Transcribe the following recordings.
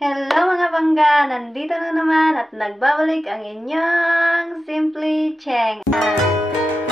Hello mga bangga! Nandito na naman at nagbabalik ang inyong Simply Cheng.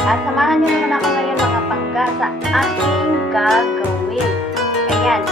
At samahan niyo naman ako ngayon mga bangga sa aking gagawin. Ayan,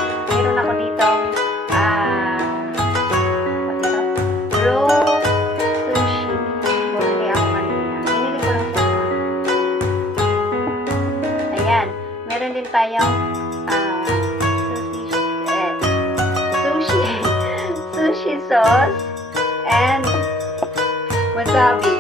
wasabi.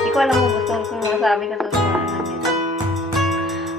Hindi ko alam kung gusto kong wasabi kasi susunod na nito.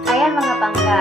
Ayan mga pangga,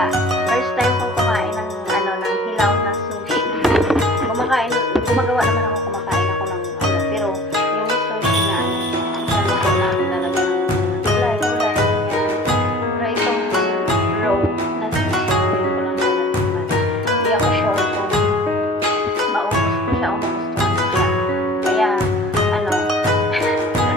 first time kong kumain ng, ano, ng hilaw na sushi. Kumakain, gumagawa naman ako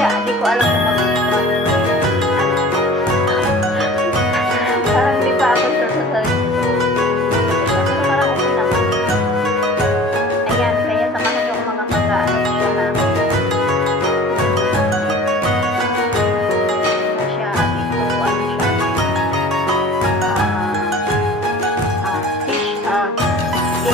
Kaya di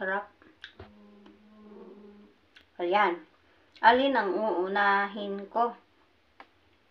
Sarap. Ayan. Alin ang uunahin ko?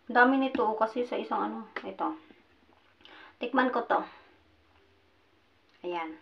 Dami nito kasi sa isang ano. Ito. Tikman ko to. Ayan.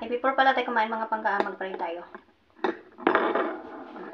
Ay, before pala tayo kumain mga pangka, mag-pray tayo.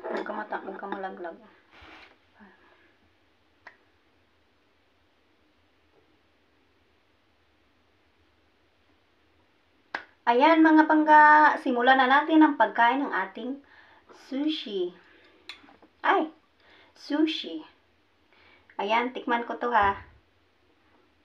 Huwag ka mata, huwag ka malaglag. Ayan mga pangga, simulan na natin ang pagkain ng ating sushi. Ay, sushi. Ayan, tikman ko to ha.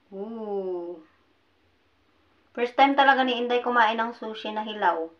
Ooh. First time talaga ni Inday kumain ng sushi na hilaw.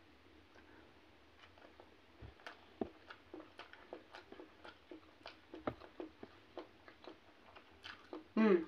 Mmm.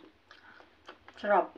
Sarap.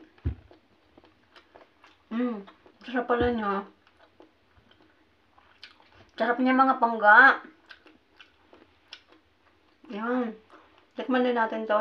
Mmm. Sarap pala niya. Sarap niya mga pangga. Yan. Tikman din natin to.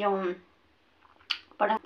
Yung parang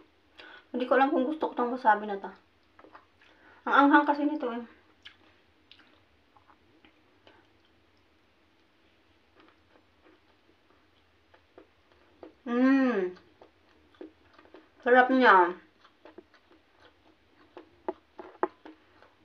hindi ko alam kung gusto ko itong wasabi na to. Ang anghang kasi nito eh. Mmm. Sarap niya.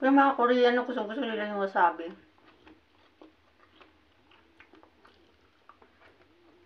Yung mga Koreano gusto gusto nila yung wasabi.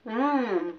Mmm.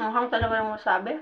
Ang hang talaga ng wasabi.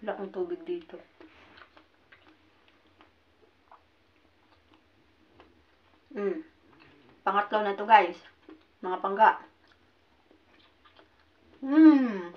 Wala akong tubig dito. Mm. Pangatlo na to guys. Mga pangga. Mmm.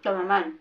Ito naman.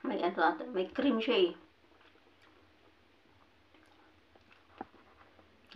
May ano natin, may cream siya eh.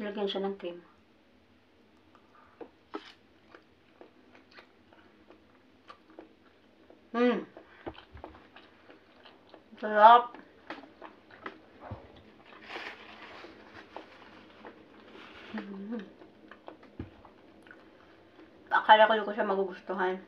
Lagyan siya ng cream. Sarap. Mm. Akala ko hindi ko siya magugustuhan.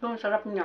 Yung sarap niya.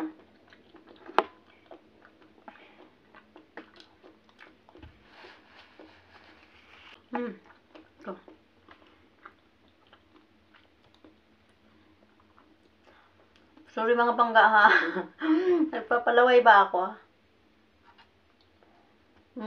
Mm. Ito. Sorry mga bangga ha. Nagpapalaway ba ako?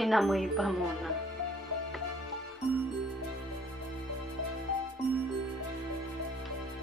Inamoy pa muna.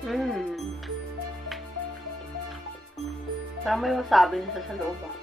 Mm. Parang may wasabi nasa sa loob ah.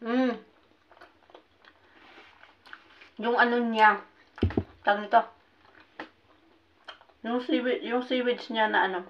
Mm. Yung ano niya, tag nito. Yung seaweed, yung seaweeds niya na ano,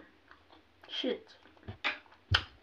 shit.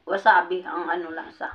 Wasabi ang ano lasa.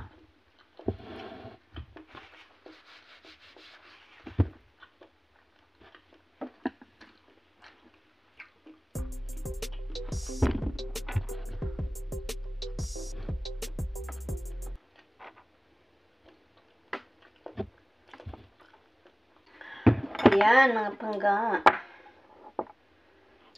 Ayan, mga pangga.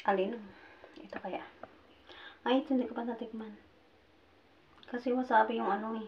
Alin? Ito kaya. Ay, ito hindi ko pa natikman. Kasi wasabi yung ano eh.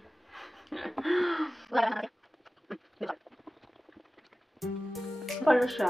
Pala siya.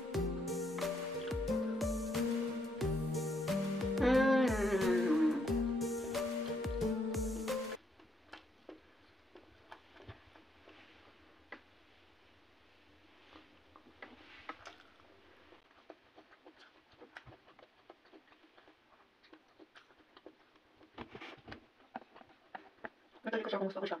Madali ko siya kung gusto ko siya.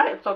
Ay, ito.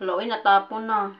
Natapon na.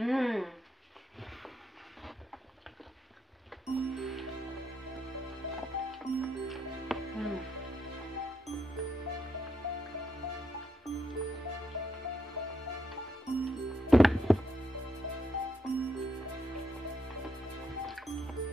Mmm. Mm.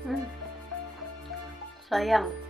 Mm. Sayang. Mm.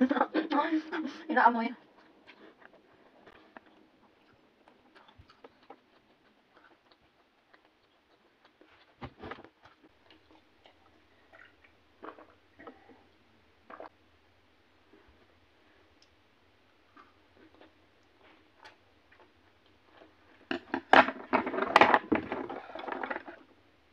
Inaamoy.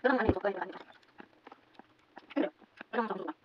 不他们管理，我可以让他们管理嘛？对的，让他们。